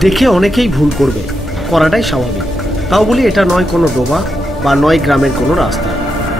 দেখে অনেকেই ভুল করবে। করাটাই স্বাভাবিক। তাও বলি এটা নয় কোনো ডোবা বা নয় গ্রামের কোনো রাস্তা।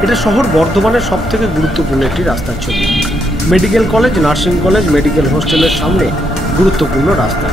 এটা শহর বর্ধমানের সব থেকে গুরুত্বপূর্ণ একটি রাস্তার ছবি। Medical college, nursing college, medical হোস্টেলের সামনে গুরুত্বপূর্ণ রাস্তা।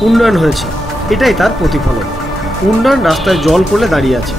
উন্নয়ন হয়েছে। এটাই তার প্রতিফলন। উন্নয়ন রাস্তায় জল পড়লে দাঁড়িয়ে আছে।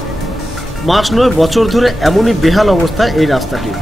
মাস নয়, বছর ধরে এমনই বেহাল অবস্থা এই রাস্তাটির।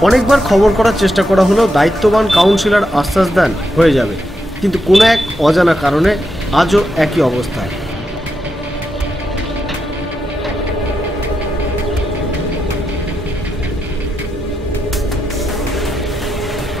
অনেকবার খবর করার চেষ্টা করা হলেও দায়িত্ববান কাউন্সিলর আশ্বাস দেন, হয়ে যাবে। কিন্তু কোনো এক অজানা কারণে আজও একই অবস্থায়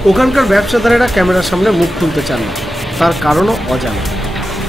ওখানকার ব্যবসাদারেরা ক্যামেরার সামনে মুখ খুলতে চান না। তার কারণও অজানা।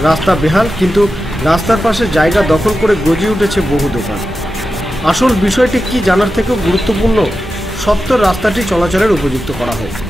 রাস্তা বেহাল, কিন্তু রাস্তার পাশে জায়গা দখল করে গজিয়ে উঠেছে বহু দোকান। আসল বিষয়টি কি জানার থেকেও গুরুত্বপূর্ণ সত্তর রাস্তাটি চলাচলের উপযুক্ত করা হয়েছে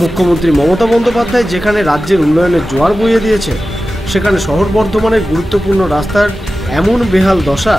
মুখ্যমন্ত্রী মমতা বন্দ্যোপাধ্যায় যেখানে রাজ্যের উন্নয়নের জোয়ার বইয়ে দিয়েছে, সেখানে শহর বর্ধমানের গুরুত্বপূর্ণ রাস্তার এমন বেহাল দশা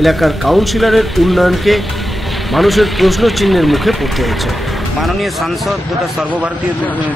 এলাকার কাউন্সিলরের উন্নয়নকে মানুষের প্রশ্ন চিহ্নের মুখে পড়তে হয়েছে। মাননীয় সাংসদ তথা সর্বভারতীয়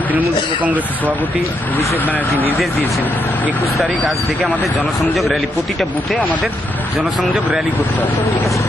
তৃণমূল যুব কংগ্রেসের সভাপতি অভিষেক ব্যানার্জি নির্দেশ দিয়েছেন, একুশ তারিখ আজ থেকে আমাদের জনসংযোগ র্যালি, প্রতিটা বুথে আমাদের জনসংযোগ র্যালি করতে হবে, ঠিক আছে?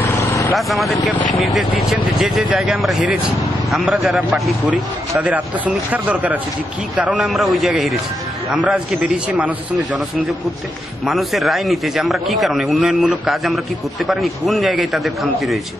প্লাস আমাদেরকে নির্দেশ দিয়েছেন যে যে যে জায়গায় আমরা হেরেছি, আমরা যারা পার্টি করি, তাদের আত্মসমীক্ষার দরকার আছে যে কী কারণে আমরা ওই জায়গায় হেরেছি। আমরা আজকে বেরিয়েছি মানুষের সঙ্গে জনসংযোগ করতে, মানুষের রায় নিতে যে আমরা কী কারণে, উন্নয়নমূলক কাজ আমরা কি করতে পারিনি, কোন জায়গায় তাদের খামতি রয়েছে।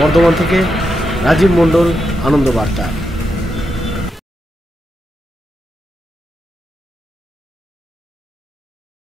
বর্ধমান থেকে রাজীব মণ্ডল আনন্দ বার্তা।